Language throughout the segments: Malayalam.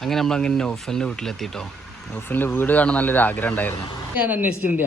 അങ്ങനെ നമ്മൾ അങ്ങനെ നൗഫലിന്റെ വീട്ടിലെത്തിട്ടോ. നൗഫലിന്റെ വീട് കാണാൻ നല്ലൊരു ആഗ്രഹം ഉണ്ടായിരുന്നു. ഞാൻ അന്വേഷിച്ചിട്ടുണ്ട്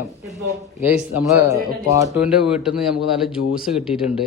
ഗൈസ് നമ്മളെ പാട്ടുവിന്റെ വീട്ടിൽ നിന്ന് നമുക്ക് നല്ല ജ്യൂസ് കിട്ടിയിട്ടുണ്ട്.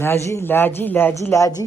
ലാജി ലാജി ലാജി ലാജി.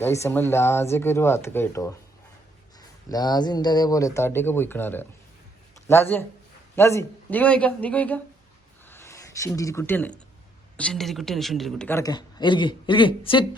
ഗൈസ് നമ്മൾ ലാജൊക്കെ ഒരു ഭാഗത്തേക്ക് കേട്ടോ ലാജിന്റെ അതേപോലെ തടിയൊക്കെ പോയിക്കണാറ് ലാജിയ ലാജി നീ പോയിക്കാം നീ പോയിക്കാം ഷിൻഡിരി കുട്ടിയാണ് ഷിൻഡിരി കുട്ടിയാണ് ഷിൻഡിരി കുട്ടി കടക്ക ഇരിക്ക് ഇരിക്ക്. സിറ്റ്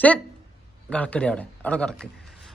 സിറ്റ് കടക്കടി അവിടെ അവിടെ കടക്ക്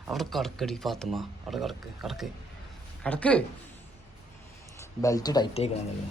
അവിടെ കടക്കടി പാത്തുമ്മ അവിടെ കടക്ക് കടക്ക് കടക്ക് ബെൽറ്റ് ടൈറ്റ് ആയിക്കണം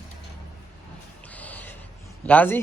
ലാജി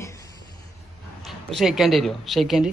ഷെയ്ക്കാന്റെ തരുമോ ഷെയ്ക്കാന്റെ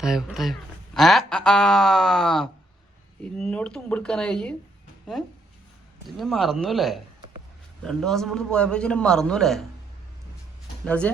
തായോ തായോ. ആ, ആ എന്നോട് തുമ്പെടുക്കാനായി ഏ? പിന്നെ മറന്നു അല്ലേ രണ്ടു മാസം ഇവിടുന്ന് പോയപ്പോ ചില മറന്നു അല്ലേ ലാസിയ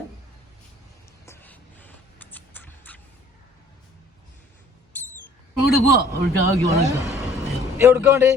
എവിടുക്കാ വേണ്ടേ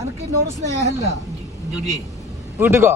അനക്ക് എന്നോട് സ്നേഹല്ല. വീട്ടുക്കോ?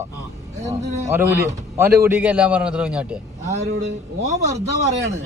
എന്തിന്? അവന്റെ കുടി അവന്റെ കുടിക്ക് എല്ലാം പറഞ്ഞത്ര കുഞ്ഞാട്ടിയെ. ആരോട്? ഓ വെറുതെ പറയാണ്.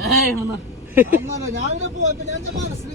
ഒന്നല്ല ഞാനിവിടെ പോയപ്പോ ഞാൻ മനസ്സിൽ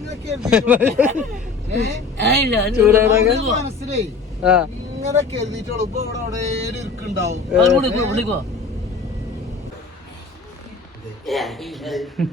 ഇങ്ങനെ കരുതിയിട്ടുള്ളൂ. ഇപ്പൊ ഇവിടെ അവിടെ ഇരിക്കുണ്ടാവും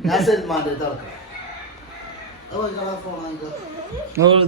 ഞാൻ സൽമാന്റെ അടുത്ത്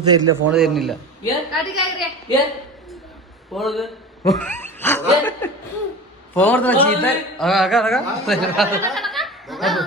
തരില്ല ഫോൺ തരുന്നില്ല. ഫോൺ ചീത്ത.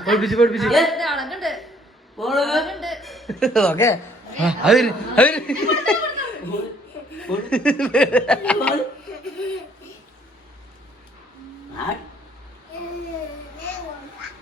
പഠിപ്പിച്ച് പഠിപ്പിച്ച്. ഓക്കെ. അവർ അവർ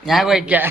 ഞാൻ കഴിക്കാം.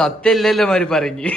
സത്യല്ലല്ലോ മാരി പറഞ്ഞു.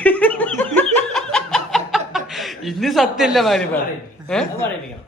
ഇനി സത്യല്ല മാരി പറയും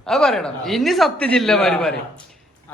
അത് പറയണം. ഇനി സത്യജില്ല മാരി പറയും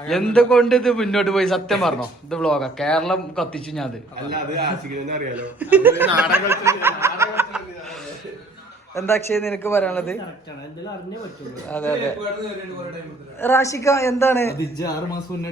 എന്തുകൊണ്ട് ഇത് മുന്നോട്ട് പോയി? സത്യം പറഞ്ഞോ. ഇത് വ്ളോഗാ കേരളം കത്തിച്ചു ഞാൻ അത്. അല്ല അത് ആശിക്കുന്ന അറിയാലോ. എന്താ അക്ഷയ് നിനക്ക് പറയാനുള്ളത്? അതെ അതെ. റാഷിക്ക എന്താണ്? ആറ് മാസം മുന്നേ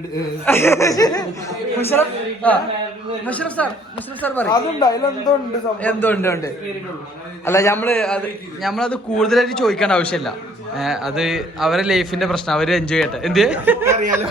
മുഷറഫ് ആ, മുഷറഫ് സാർ മുഷറഫ് സാർ പറയും. എന്തോ ഉണ്ട് ഉണ്ട് അല്ല നമ്മൾ അത് നമ്മളത് കൂടുതലായിട്ട് ചോദിക്കേണ്ട ആവശ്യമില്ല. അത് അവരെ ലൈഫിന്റെ പ്രശ്നം അവർ എൻജോയ് ചെയ്യട്ടെ. എന്ത്? അറിയാലോ.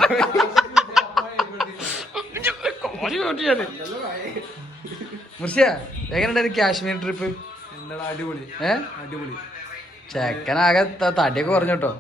മുർഷിയ എങ്ങനെയുണ്ടായിരുന്നു കാശ്മീർ ട്രിപ്പ് ചെക്കനാകെ തടിയൊക്കെ കുറഞ്ഞു കേട്ടോ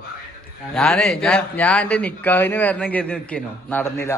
ഞാനേ ഞാൻ ഞാൻ എന്റെ നിക്കാഹിന് വരണം കരുതി നിൽക്കുന്നു നടന്നില്ല.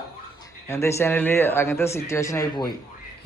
എന്താ വെച്ചാൽ അങ്ങനത്തെ സിറ്റുവേഷൻ ആയി പോയി.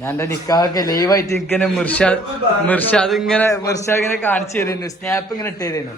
ഞാൻ എന്റെ നിക്കാഹൊക്കെ ലൈവായിട്ട് ഇങ്ങനെ മിർഷാദ് മിർഷാദ് ഇങ്ങനെ മിർഷാദ് ഇങ്ങനെ കാണിച്ചു തരുന്നു സ്നാപ്പ് ഇങ്ങനെ ഇട്ട് തരുന്നു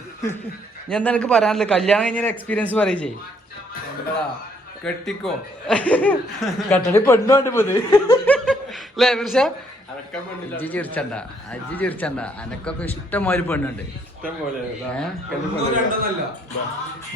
ഞാൻ എന്താ എനിക്ക് പറയാനില്ല കല്യാണം കഴിഞ്ഞ എക്സ്പീരിയൻസ് പറയും ചെയ്യും. കെട്ടിക്കോ. കട്ടടി പെണ്ണുണ്ട് ഇത്. അല്ലേ മിർഷ അജി ചിരിച്ചണ്ട. അജി ചിരിച്ചണ്ട. അനക്കൊക്കെ ഇഷ്ടംമാതിരി പെണ്ണുണ്ട്. ഇഷ്ടം പോലെ ഏഹ്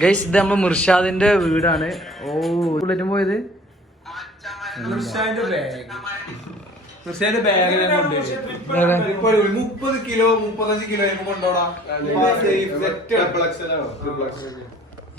ഗൈസ് ഇത് നമ്മ മുർഷാദിന്റെ വീടാണ്. ഓ ബുള്ളറ്റും പോയത്? മുപ്പത് കിലോ മുപ്പത്തഞ്ച് കിലോ കൊണ്ടോടാ.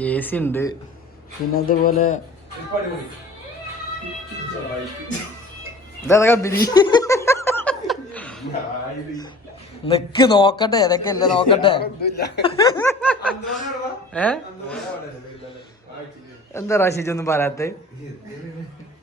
എ സി ഉണ്ട്. പിന്നെ അതുപോലെ ഇതാ കമ്പനി നിക്ക് നോക്കട്ടെ ഏതൊക്കെ അല്ല നോക്കട്ടെ. ഏ? എന്താ റാഷിജ് ഒന്നും പറയാത്ത?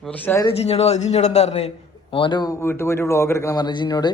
മുർഷാര് ജിഞ്ഞോട് ജിഞ്ഞോട് എന്താ പറഞ്ഞേ? മോന്റെ വീട്ടിൽ പോയിട്ട് ബ്ലോഗ് എടുക്കണം പറഞ്ഞു ജിഞ്ഞോട്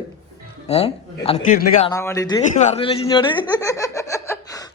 ഏ? അനക്ക് ഇരുന്ന് കാണാൻ വേണ്ടിട്ട് പറഞ്ഞില്ലേ ജിഞ്ഞോട്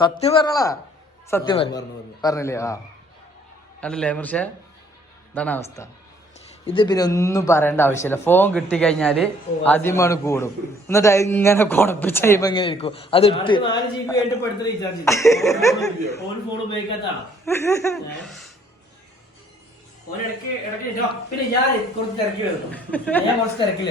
സത്യം പറഞ്ഞളാ. സത്യം പറഞ്ഞു. പറഞ്ഞില്ലേ? ആ. കണ്ടില്ലേ മുർഷ ഇതാണ് അവസ്ഥ. ഇത് പിന്നെ ഒന്നും പറയേണ്ട ആവശ്യമില്ല. ഫോൺ കിട്ടി ആദ്യമാണ് കൂടും. എന്നിട്ട് അത് ഇങ്ങനെ കഴിയുമ്പോ ഇങ്ങനെ ഇരിക്കും. അത് ഇട്ട്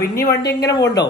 പിന്നെ വണ്ടി എങ്ങനെ പോണ്ടോ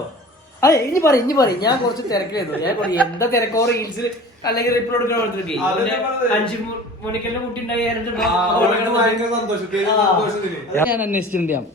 അതെ ഇനി പറ ഇനി പറ ഞാൻ കുറച്ച് തിരക്കിലായിരുന്നു ഞാൻ എന്താ തിരക്കോ? റീൽസ് അല്ലെങ്കിൽ റിപ്പോർട്ട് കൊടുക്കാൻ കൊടുത്തിട്ട് അഞ്ചു ഞാൻ അന്വേഷിച്ചിട്ടുണ്ട് ഞാൻ.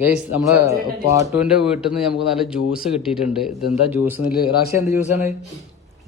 ഗൈസ് നമ്മളെ പാട്ടുവിന്റെ വീട്ടിൽ നിന്ന് നമുക്ക് നല്ല ജ്യൂസ് കിട്ടിയിട്ടുണ്ട്. ഇതെന്താ ജ്യൂസ് റാശി എന്ത് ജ്യൂസാണ്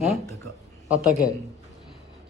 ആണ്? പത്തൊക്കെ.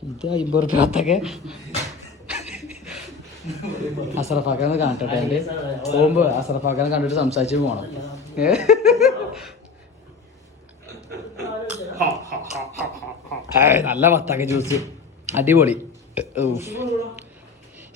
ഇത് അമ്പത് റുപ്യ പത്തൊക്കെ. അസറഫാക്കാന്ന് കാണട്ടെ അതിൽ. പോകുമ്പോ അസറഫാക്കാന്ന് കണ്ടിട്ട് സംസാരിച്ച് പോണം. നല്ല പത്താക്ക ജ്യൂസ്. അടിപൊളി.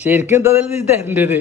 ശരിക്കും എന്താ ഇത് തരേണ്ടത്?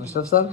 മുസ്തഫ് സാർ?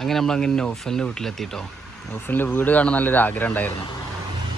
അങ്ങനെ നമ്മളങ്ങനെ നൗഫലിന്റെ വീട്ടിലെത്തിട്ടോ. നൗഫലിന്റെ വീട് കാണാൻ നല്ലൊരു ആഗ്രഹം ഉണ്ടായിരുന്നു.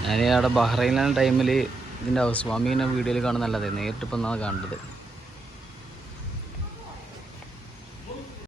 ഞാൻ അവിടെ ബഹ്റൈനിലാണ് ടൈമിൽ ഇതിന്റെ ഹൗസ് വാമിങ്ങനെ വീഡിയോയിൽ കാണാൻ നല്ലതായിരുന്നു നേരിട്ട് ഇപ്പം എന്നാണ് കണ്ടത്